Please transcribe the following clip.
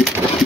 you